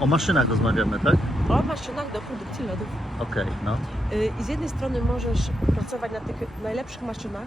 O maszynach rozmawiamy, tak? o maszynach do produkcji lodów. Okej, no. Y, I z jednej strony możesz pracować na tych najlepszych maszynach,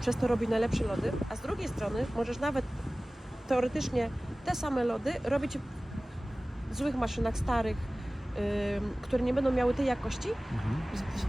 przez to robić najlepsze lody, a z drugiej strony możesz nawet teoretycznie te same lody robić w złych maszynach, starych, które nie będą miały tej jakości, Mhm.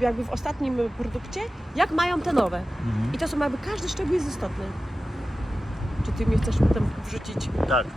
jakby w ostatnim produkcie, jak mają te nowe. Mhm. I to są jakby każdy szczegół jest istotny. Czy ty mnie chcesz potem wrzucić? Tak,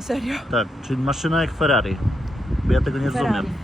Serio? tak. Czyli maszyna jak Ferrari. Bo ja tego nie Ferrari. rozumiem.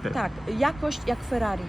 Okej. Tak, jakość jak Ferrari.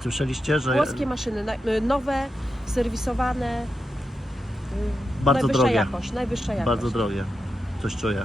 Słyszeliście, że Włoskie maszyny, y, nowe, serwisowane. y, Bardzo najwyższa drogie. jakość, najwyższa jakość. bardzo drogie. Coś czuję.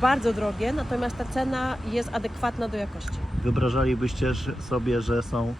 Bardzo drogie, natomiast ta cena jest adekwatna do jakości. Wyobrażalibyście sobie, że są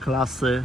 klasy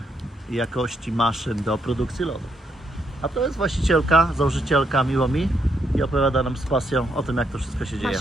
jakości maszyn do produkcji lodów. A to jest właścicielka, założycielka Miłomi i opowiada nam z pasją o tym, jak to wszystko się dzieje.